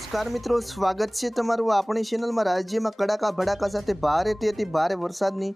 નમસ્કાર મિત્રો, સ્વાગત છે તમારું આપણી ચેનલમાં રાજ્યમાં કડાકા ભડાકા સાથે ભારે તેથી ભારે વરસાદની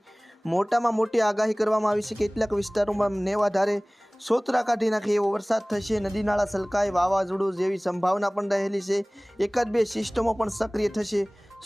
મોટામાં મોટી આગાહી કરવામાં આવી છે. કેટલાક વિસ્તારોમાં નેવાધારે સોતરા કાઢી નાખે એવો વરસાદ થશે. નદી નાળા છલકાય વાવાઝોડું જેવી સંભાવના પણ રહેલી છે. એકાદ બે સિસ્ટમો પણ સક્રિય થશે.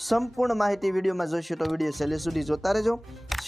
સંપૂર્ણ માહિતી વિડીયોમાં જોશો તો વીડિયો છેલ્લે સુધી જોતા રહેજો.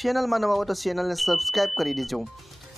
ચેનલમાં નવા હો તો ચેનલને સબસ્ક્રાઈબ કરી દેજો.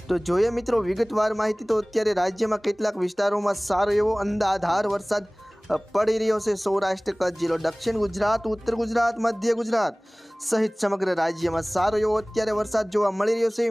તો જોઈએ મિત્રો, વિગતવાર માહિતી. તો અત્યારે રાજ્યમાં કેટલાક વિસ્તારોમાં સારો એવો અંધાધાર વરસાદ પડી રહ્યો છે સૌરાષ્ટ્ર કચ્છ જિલ્લો, દક્ષિણ ગુજરાત, ઉત્તર ગુજરાત, મધ્ય ગુજરાત સહિત સમગ્ર રાજ્યમાં સારો એવો અત્યારે વરસાદ જોવા મળી રહ્યો છે.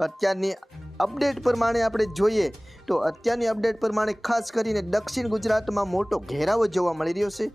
અત્યારની અપડેટ પ્રમાણે આપણે જોઈએ તો અત્યારની અપડેટ પ્રમાણે ખાસ કરીને દક્ષિણ ગુજરાતમાં મોટો ઘેરાવો જોવા મળી રહ્યો છે.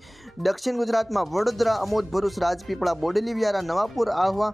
દક્ષિણ ગુજરાતમાં વડોદરા, અમોદ, ભરૂચ, રાજપીપળા બોડેલી વ્યારા નવાપુર, આહવા,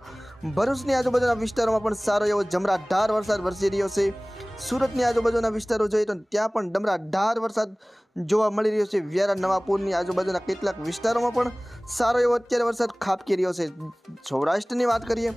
ભરૂચની આજુબાજુના વિસ્તારોમાં પણ સારો એવો જમરાધાર વરસાદ વરસી રહ્યો છે. સુરતની આજુબાજુના વિસ્તારો જોઈએ તો ત્યાં પણ ડમરાધાર વરસાદ જોવા મળી રહ્યો છે. વ્યારા, નવાપુરની આજુબાજુના કેટલાક વિસ્તારોમાં પણ સારો એવો અત્યારે વરસાદ ખાબકી રહ્યો છે. સૌરાષ્ટ્રની વાત કરીએ,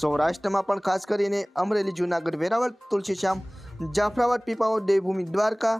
સૌરાષ્ટ્રમાં પણ ખાસ કરીને અમરેલી, જૂનાગઢ, વેરાવળ, તુલસીશ્યામ જાફરાબાદ પીપાવાવ દેવભૂમિ દ્વારકા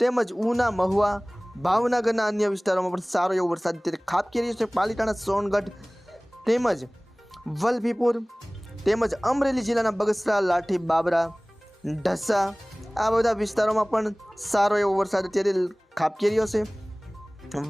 તેમજ ઉના, મહુવા, ભાવનગરના અન્ય વિસ્તારોમાં પણ સારો એવો વરસાદ અત્યારે ખાબકી રહ્યો છે. પાલિતાણા, સોનગઢ તેમજ વલભીપુર તેમજ અમરેલી જિલ્લાના બગસરા, લાઠી, બાબરા, ઢસા આ બધા વિસ્તારોમાં પણ સારો એવો વરસાદ અત્યારે ખાબકી રહ્યો છે.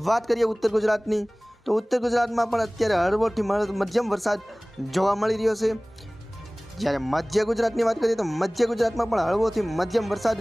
વાત કરીએ ઉત્તર ગુજરાતની તો ઉત્તર ગુજરાતમાં પણ અત્યારે હળવોથી મધ્યમ વરસાદ જોવા મળી રહ્યો છે. જ્યારે મધ્ય ગુજરાતની વાત કરીએ તો મધ્ય ગુજરાતમાં પણ હળવોથી મધ્યમ વરસાદ,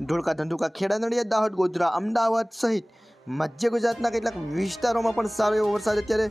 ધોળકા ધંધુકા ખેડા નડિયા દાહોદ, ગોધરા, અમદાવાદ સહિત મધ્ય ગુજરાતના કેટલાક વિસ્તારોમાં પણ સારો એવો વરસાદ અત્યારે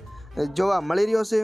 જોવા મળી રહ્યો છે.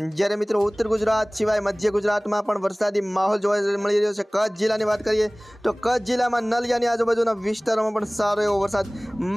જ્યારે મિત્રો ઉત્તર ગુજરાત સિવાય મધ્ય ગુજરાતમાં પણ વરસાદી માહોલ જોવા મળી રહ્યો છે. કચ્છ જિલ્લાની વાત કરીએ તો કચ્છ જિલ્લામાં નલિયાની આજુબાજુના વિસ્તારોમાં પણ સારો એવો વરસાદ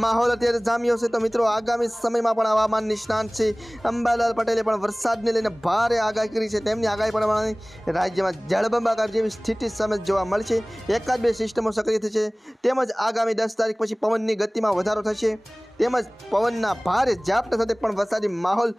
માહોલ અત્યારે જામ્યો છે. તો મિત્રો આગામી સમયમાં પણ હવામાન નિષ્ણાંત છે. અંબાલાલ પટેલે પણ વરસાદને લઈને ભારે આગાહી કરી છે. તેમની આગાહી પ્રમાણે રાજ્યમાં જળબંબાકાર જેવી સ્થિતિ સામે જોવા મળશે એકાદ બે સિસ્ટમો સક્રિય થશે તેમજ આગામી દસ તારીખ પછી પવનની ગતિમાં વધારો થશે. તેમજ પવનના ભારે ઝાપટા સાથે પણ વરસાદી માહોલ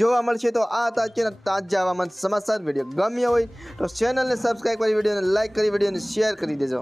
જોવા મળશે. તો આ હતા અત્યારના તાજા હવામાન સમાચાર. વીડિયો ગમ્યો હોય તો ચેનલને સબસ્ક્રાઈબ કરી, વિડીયોને લાઇક કરી, વિડીયોને શેર કરી દેજો.